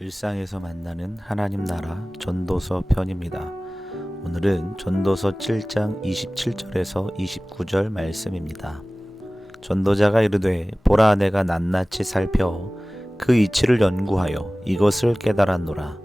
일상에서 만나는 하나님 나라 전도서 편입니다. 오늘은 전도서 7장 27절에서 29절 말씀입니다. 전도자가 이르되 보라 내가 낱낱이 살펴 그 이치를 연구하여 이것을 깨달았노라.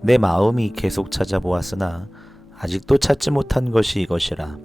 내 마음이 계속 찾아보았으나 아직도 찾지 못한 것이 이것이라.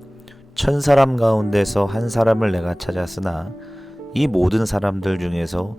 천 사람 가운데서 한 사람을 내가 찾았으나 이 모든 사람들 중에서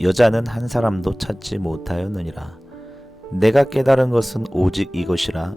여자는 한 사람도 찾지 못하였느니라. 내가 깨달은 것은 오직 이것이라.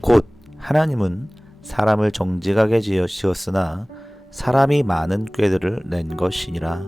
곧 하나님은 사람을 정직하게 지으셨으나 사람이 많은 꾀들을 낸 것이니라.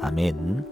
아멘.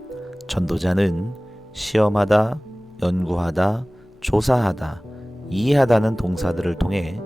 전도자는 시험하다, 연구하다, 조사하다, 이해하다는 동사들을 통해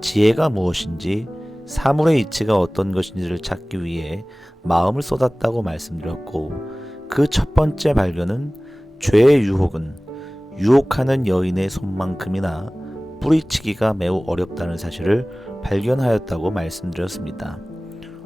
지혜가 무엇인지 사물의 이치가 어떤 것인지를 찾기 위해 마음을 쏟았다고 말씀드렸고 그 첫 번째 발견은 죄의 유혹은 유혹하는 여인의 손만큼이나 뿌리치기가 매우 어렵다는 사실을 발견하였다고 말씀드렸습니다.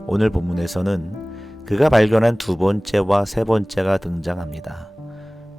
오늘 본문에서는 그가 발견한 두 번째와 세 번째가 등장합니다.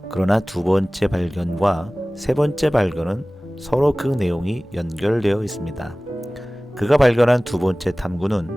그러나 두 번째 발견과 세 번째 발견은 서로 그 내용이 연결되어 있습니다. 그가 발견한 두 번째 탐구는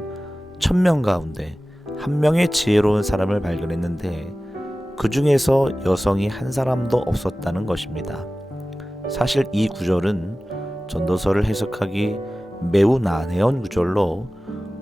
천명 가운데 한 명의 지혜로운 사람을 발견했는데 그 중에서 여성이 한 사람도 없었다는 것입니다. 사실 이 구절은 전도서를 해석하기 매우 난해한 구절로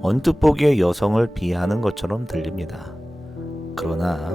언뜻 보기에 여성을 비하하는 것처럼 들립니다. 그러나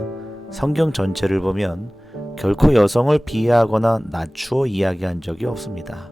성경 전체를 보면 결코 여성을 비하하거나 낮추어 이야기한 적이 없습니다.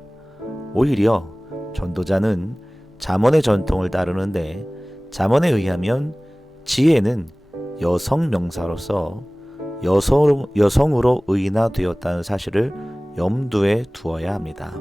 오히려 전도자는 잠언의 전통을 따르는데 잠언에 의하면 지혜는 여성 명사로서 여성, 여성으로 의인화되었다는 사실을 염두에 두어야 합니다.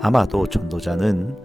아마도 전도자는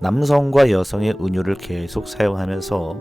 남성과 여성의 은유를 계속 사용하면서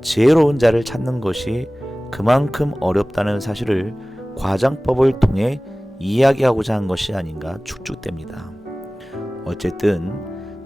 지혜로운 자를 찾는 것이 그만큼 어렵다는 사실을 과장법을 통해 이야기하고자 한 것이 아닌가 축축됩니다. 어쨌든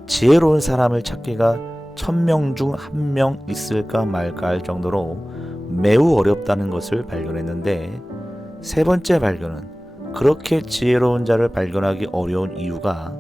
지혜로운 사람을 찾기가 천명 중 한 명 있을까 말까 할 정도로 매우 어렵다는 것을 발견했는데 세 번째 발견은 그렇게 지혜로운 자를 발견하기 어려운 이유가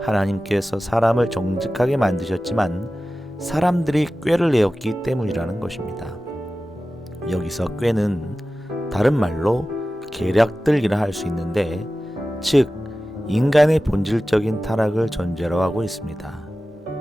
하나님께서 사람을 정직하게 만드셨지만 사람들이 꾀를 내었기 때문이라는 것입니다. 여기서 꾀는 다른 말로 계략들이라 할 수 있는데 즉 인간의 본질적인 타락을 전제로 하고 있습니다.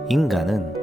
인간은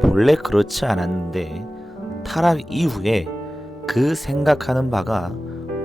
본래 그렇지 않았는데 타락 이후에 그 생각하는 바가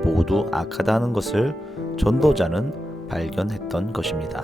모두 악하다는 것을 전도자는 발견했던 것입니다.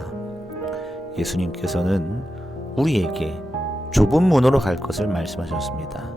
예수님께서는 우리에게 좁은 문으로 갈 것을 말씀하셨습니다.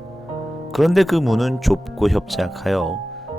그런데 그 문은 좁고 협착하여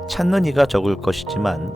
찾는 이가 적을 것이지만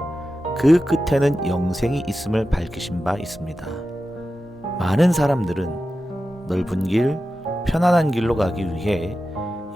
그 끝에는 영생이 있음을 밝히신 바 있습니다. 많은 사람들은 넓은 길, 편안한 길로 가기 위해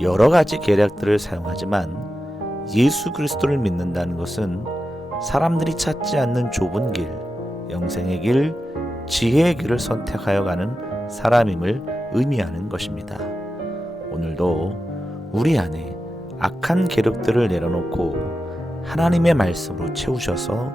여러 가지 계략들을 사용하지만 예수 그리스도를 믿는다는 것은 사람들이 찾지 않는 좁은 길, 영생의 길, 지혜의 길을 선택하여 가는 사람임을 의미하는 것입니다. 오늘도 우리 안에 악한 계력들을 내려놓고 하나님의 말씀으로 채우셔서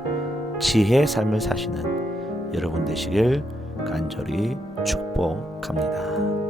지혜의 삶을 사시는 여러분 되시길 간절히 축복합니다.